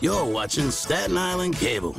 You're watching Staten Island Cable.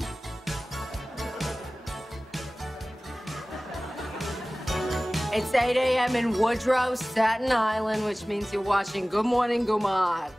It's 8 a.m. in Woodrow, Staten Island, which means you're watching Good Morning Goomah.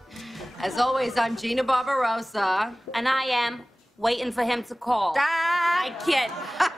As always, I'm Gina Barbarosa. And I am waiting for him to call. Ah! I kid.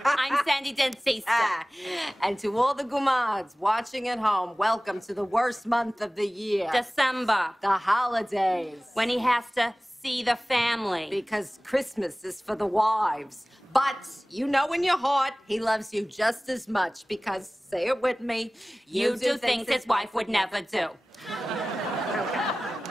I'm Sandy Dentista. Ah. And to all the Goomahs watching at home, welcome to the worst month of the year, December, the holidays. when he has to see the family. Because Christmas is for the wives. But you know in your heart, he loves you just as much because, say it with me, You do things his wife would never do.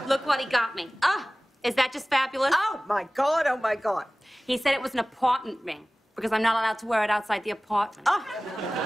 Look what he got me. Ah! Is that just fabulous? Oh my God, oh my God. He said it was an apartment ring because I'm not allowed to wear it outside the apartment. Oh,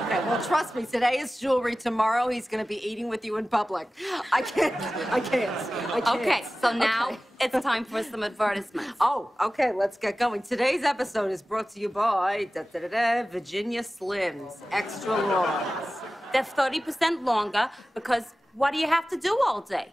okay. Well, trust me. Today is jewelry. Tomorrow he's going to be eating with you in public. I can't. I can't. I can't. Okay, so now Okay. it's time for some advertisements. Oh, okay. Let's get going. Today's episode is brought to you by da, da, da, Virginia Slims Extra Large. They're 30% longer because what do you have to do all day?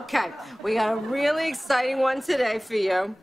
Okay, we got a really exciting one today for you.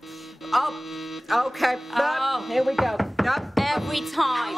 Oh, okay. Oh. Here we go. Yep. Every time.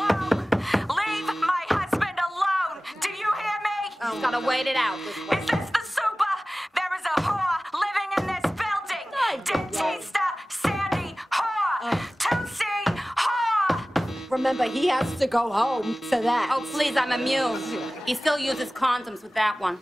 Leave my husband alone! Do you hear me? Oh, Just gotta wait it out. Is this the super? There is a whore living in this building! Dentista Sandy Whore! Oh. Tootsie Whore! Remember, he has to go home to that. Oh, please, I'm amused. He still uses condoms with that one.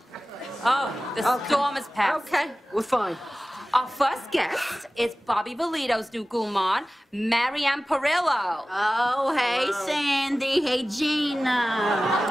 Oh, the Okay. storm is past. Okay, we're fine. Our first guest is Bobby Valito's new gumon, Marianne Perillo. Oh, hey, Sandy. Hey, Gina.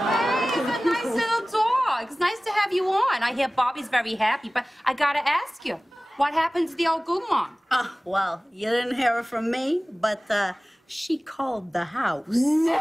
Hey, it's a nice little dog. It's nice to have you on. I hear Bobby's very happy, but I gotta ask you, what happened to the old gumon? Oh, well, you didn't hear it from me, but uh, she called the house. No!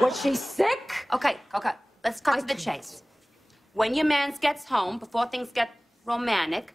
Was she sick? Okay, okay, let's cut to the chase. When your man gets home, before things get romantic,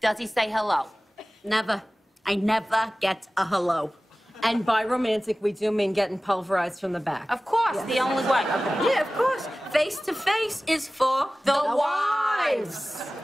does he say hello? Never. I never get a hello. And by romantic, we do mean getting pulverized from the back. Of course, the only way. Yeah, of course. Face to face is for The, The wives.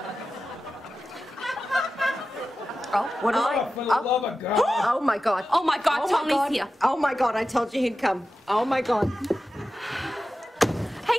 Oh, what am oh, I? For the oh. love of God. Oh my God. Oh my God, Oh my God. here. Oh my God, I told you he'd come. Oh my God.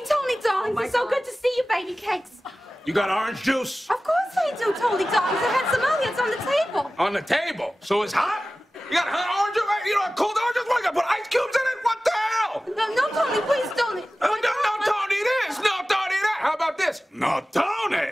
Hey, Tony, darling, Oh my it's so good to see you, baby cakes. You got orange juice Of course I do, Tony, darling. I had some earlier. It's on the table. on the table, so it's hot. You got hot orange juice? You know, cold orange juice? What, you gotta put ice cubes in it? What the hell? No, no, Tony, please, Tony. Uh, no, no, Tony this. No, Tony that. How about this? No, Tony.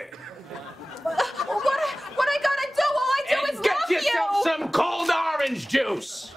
What, I- what I gotta do? All I do is Get love yourself you. some cold orange juice.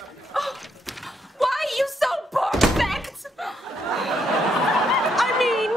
Why are you so perfect? I mean,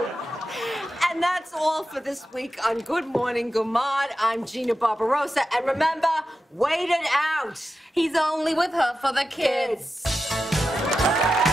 and that's all for this week on Good Morning Goomah. I'm Gina Barbarosa, and remember, wait it out. He's only with her for the kids. Kids.